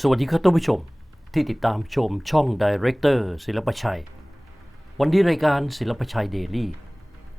สวัสดีครับท่านผู้ชมที่ติดตามชมช่องดีเรคเตอร์ศิลปชัย วันนี้รายการศิลปชัยเดลี่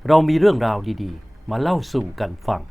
เรามีเรื่องราวดีๆ มาเล่าสู่กันฟัง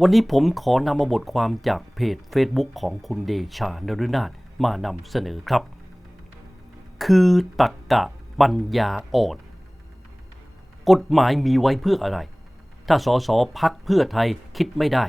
วันนี้ผมขอนำมาบทความจากเพจ Facebook ของคุณเดชานรุนาถมานำเสนอครับ คือตักกะปัญญาอ่อน กฎหมายมีไว้เพื่ออะไร ถ้าสสพักเพื่อไทยคิดไม่ได้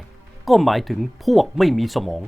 ก็หมายถึงพวกไม่มีสมอง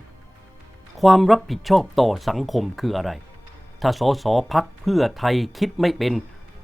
ความรับผิดชอบต่อสังคมคืออะไร ถ้าสสพักเพื่อไทยคิดไม่เป็น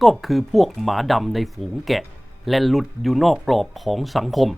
ก็คือพวกหมาดำในฝูงแกะ และหลุดอยู่นอกกรอบของสังคม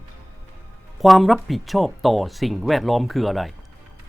ความรับผิดชอบต่อสิ่งแวดล้อมคืออะไร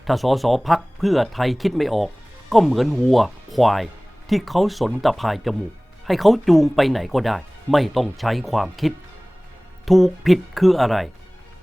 ถ้าสสพักเพื่อไทยคิดไม่ออก ก็เหมือนวัวควายที่เขาสนตะพายจมูก ให้เขาจูงไปไหนก็ได้ ไม่ต้องใช้ความคิด ถูกผิดคืออะไร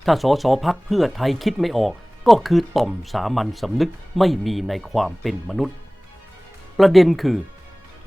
ถ้าสสพักเพื่อไทยคิดไม่ออก ก็คือต่อมสามัญสำนึกไม่มีในความเป็นมนุษย์ ประเด็นคือ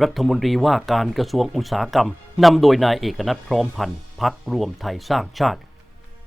รัฐมนตรีว่าการกระทรวงอุตสาหกรรมนำโดยนายเอกนัทพร้อมพันธ์พักรวมไทยสร้างชาติ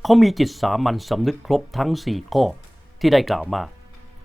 เขามีจิตสามัญสำนึกครบทั้ง 4 ข้อที่ได้กล่าวมา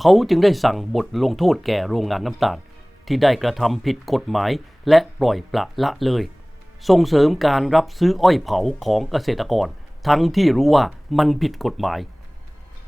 เขาจึงได้สั่งบทลงโทษแก่โรงงานน้ำตาล ที่ได้กระทำผิดกฎหมายและปล่อยปละละเลย ส่งเสริมการรับซื้ออ้อยเผาของเกษตรกร ทั้งที่รู้ว่ามันผิดกฎหมาย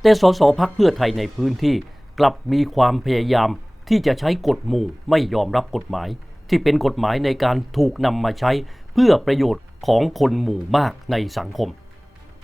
แต่สสพักเพื่อไทยในพื้นที่กลับมีความพยายามที่จะใช้กฎหมู่ไม่ยอมรับกฎหมาย ที่เป็นกฎหมายในการถูกนำมาใช้เพื่อประโยชน์ของคนหมู่มากในสังคม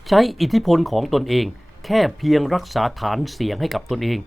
ใช้อิทธิพลของตนเอง แค่เพียงรักษาฐานเสียงให้กับตนเอง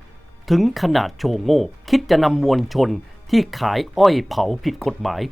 ถึงขนาดโชว์โง่ คิดจะนำมวลชนที่ขายอ้อยเผาผิดกฎหมาย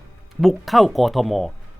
บุกเข้ากทม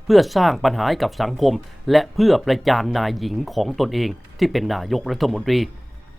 เพื่อสร้างปัญหาให้กับสังคม และเพื่อประจานนายหญิงของตนเองที่เป็นนายกรัฐมนตรี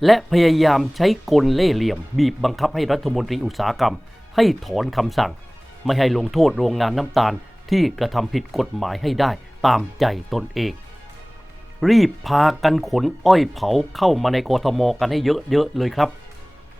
และพยายามใช้กลเล่เหลี่ยม บีบบังคับให้รัฐมนตรีอุตสาหกรรม ให้ถอนคำสั่ง ไม่ให้ลงโทษโรงงานน้ำตาลที่กระทำผิดกฎหมายให้ได้ตามใจตนเอง รีบพากันขนอ้อยเผาเข้ามาในกทมกันให้เยอะๆเลยครับ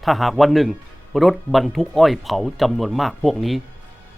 ถ้าหากวันหนึ่ง รถบรรทุกอ้อยเผาจำนวนมากพวกนี้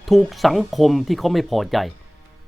ถูกสังคมที่เขาไม่พอใจ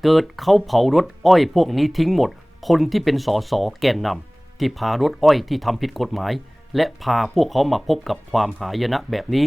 เกิดเขาเผารถอ้อยพวกนี้ทิ้งหมด คนที่เป็นสสแกนนำ ที่พารถอ้อยที่ทำผิดกฎหมาย และพาพวกเขามาพบกับความหายนะแบบนี้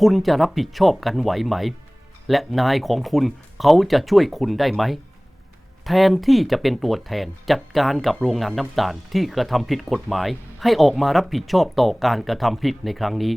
คุณจะรับผิดชอบกันไหวไหม และนายของคุณเขาจะช่วยคุณได้ไหม แทนที่จะเป็นตัวแทนจัดการกับโรงงานน้ำตาลที่กระทำผิดกฎหมาย ให้ออกมารับผิดชอบต่อการกระทำผิดในครั้งนี้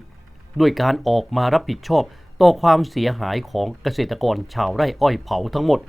ด้วยการออกมารับผิดชอบต่อความเสียหายของเกษตรกรชาวไร่อ้อยเผาทั้งหมด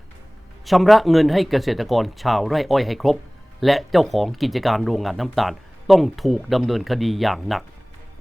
ชำระเงินให้เกษตรกรชาวไร่อ้อยให้ครบ และเจ้าของกิจการโรงงานน้ำตาล ต้องถูกดำเนินคดีอย่างหนัก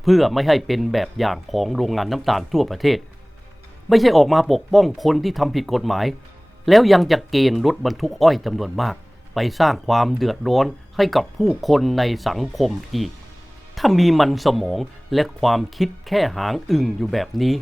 เพื่อไม่ให้เป็นแบบอย่างของโรงงานน้ำตาลทั่วประเทศ ไม่ใช่ออกมาปกป้องคนที่ทำผิดกฎหมาย แล้วยังจะเกณฑ์รถบรรทุกอ้อยจำนวนมาก ไปสร้างความเดือดร้อนให้กับผู้คนในสังคมอีก ถ้ามีมันสมองและความคิดแค่หางอึ่งอยู่แบบนี้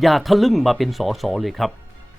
อย่าทะลึ่งมาเป็นสอสอเลยครับ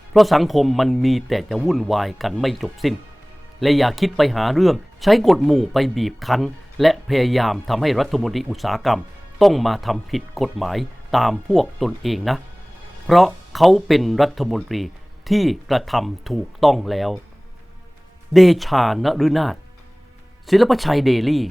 เพราะสังคมมันมีแต่จะวุ่นวายกันไม่จบสิ้น และอย่าคิดไปหาเรื่องใช้กฎหมู่ไปบีบคั้น และพยายามทำให้รัฐมนตรีอุตสาหกรรม ต้องมาทำผิดกฎหมายตามพวกตนเองนะ เพราะเขาเป็นรัฐมนตรีที่กระทำถูกต้องแล้ว เดชานฤนาถศิลปชัยเดลี่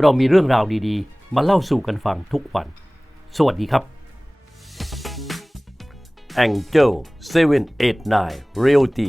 เรามีเรื่องราวดีๆ มาเล่าสู่กันฟังทุกวัน สวัสดีครับ Angel 789 Realty